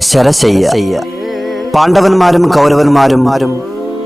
ശരശയ്യ പാണ്ഡവന്മാരും കൗരവന്മാരും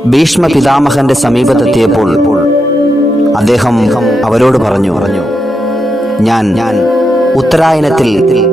ഭീഷ്മ പിതാമഹന്റെ സമീപത്തെത്തിയപ്പോൾ അദ്ദേഹം അവരോട് പറഞ്ഞു പറഞ്ഞു ഞാൻ ഞാൻ ഉത്തരായനത്തിൽ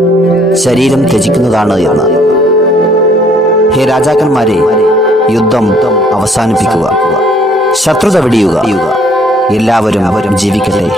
ശരീരം ത്യജിക്കുന്നതാണ് എന്ന്. ഹേ രാജാക്കന്മാരെ യുദ്ധം അവസാനിപ്പിക്കുക. ശത്രുത വെടിയുക. എല്ലാവരും അവരും ജീവിക്കട്ടെ.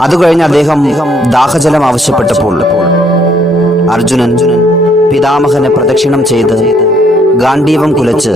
അതുകഴിഞ്ഞ് അദ്ദേഹം ദാഹജലം ആവശ്യപ്പെട്ടപ്പോൾ അർജുനൻ പിതാമഹനെ പ്രദക്ഷിണം ചെയ്ത് ഗാന്ധീവം കുലച്ച്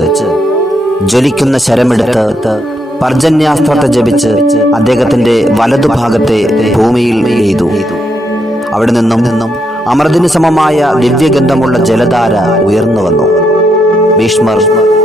ജ്വലിക്കുന്ന ശരമെടുത്ത് പർജന്യാസ്ത്രത്തെ ജപിച്ച് അദ്ദേഹത്തിന്റെ വലതുഭാഗത്തെ ഭൂമിയിൽ എയ്തു. അവിടെ നിന്നും നിന്നും അമൃതിന് സമമായ ദിവ്യഗന്ധമുള്ള ജലധാര ഉയർന്നു വന്നു. ഭീഷ്മർ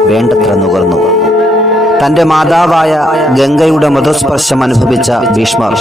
വേണ്ടത്ര നുകർന്നു. തന്റെ മാതാവായ ഗംഗയുടെ മൃദുസ്പർശം അനുഭവിച്ച ഭീഷ്മർ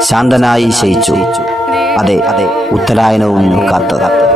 ശാന്തനായി ശയിച്ചു. അതെ അതെ ഉത്തരായനവും കാത്ത്.